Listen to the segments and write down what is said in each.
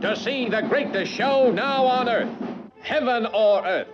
To see the greatest show now on earth, heaven or earth.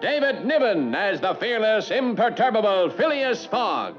David Niven as the fearless, imperturbable Phileas Fogg.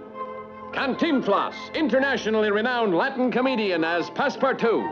Cantinflas, internationally renowned Latin comedian as Passepartout.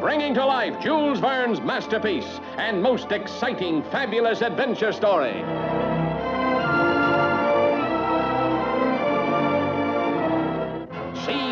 Bringing to life Jules Verne's masterpiece and most exciting, fabulous adventure story.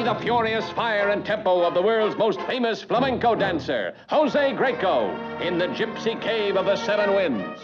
The furious fire and tempo of the world's most famous flamenco dancer, Jose Greco, in the gypsy cave of the Seven Winds.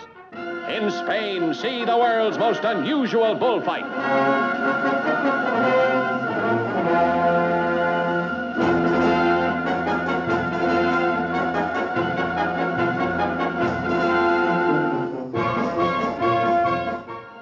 In Spain, see the world's most unusual bullfight.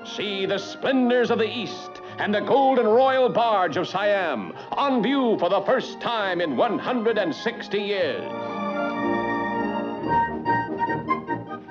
See the splendors of the East and the golden royal barge of Siam on view for the first time in 160 years.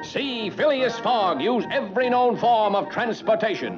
See Phileas Fogg use every known form of transportation.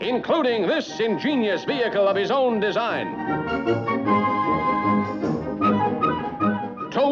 Including this ingenious vehicle of his own design.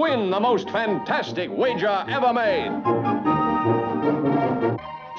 Win the most fantastic wager ever made.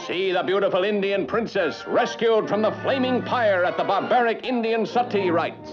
See the beautiful Indian princess rescued from the flaming pyre at the barbaric Indian Sati rites.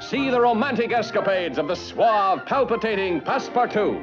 See the romantic escapades of the suave, palpitating Passepartout.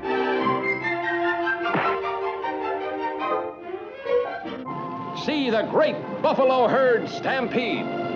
See the great buffalo herd stampede.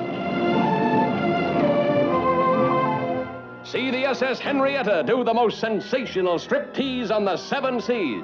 See the SS Henrietta do the most sensational striptease on the seven seas.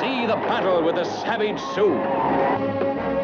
See the battle with the savage Sioux.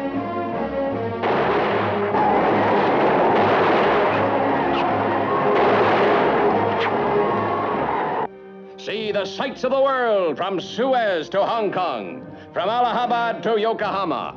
The sights of the world from Suez to Hong Kong, from Allahabad to Yokohama.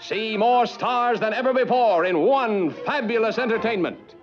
See more stars than ever before in one fabulous entertainment.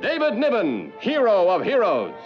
David Niven, hero of heroes.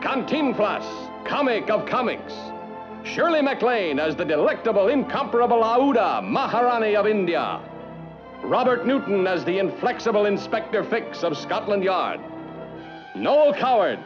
Cantinflas, comic of comics. Shirley MacLaine as the delectable, incomparable Aouda, Maharani of India. Robert Newton as the inflexible Inspector Fix of Scotland Yard. Noel Coward,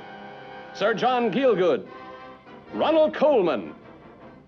Sir John Gielgud, Ronald Colman,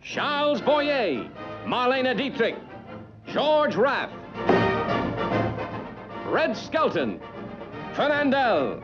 Charles Boyer, Marlene Dietrich, George Raft, Red Skelton, Fernandel,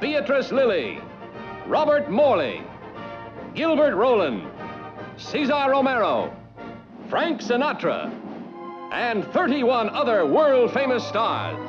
Beatrice Lillie, Robert Morley, Gilbert Roland, Cesar Romero, Frank Sinatra, and 31 other world-famous stars.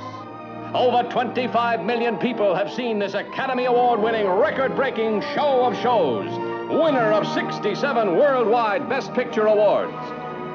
Over 25 million people have seen this Academy Award-winning, record-breaking show of shows, winner of 67 worldwide Best Picture awards.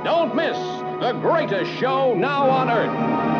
Don't miss the greatest show now on Earth.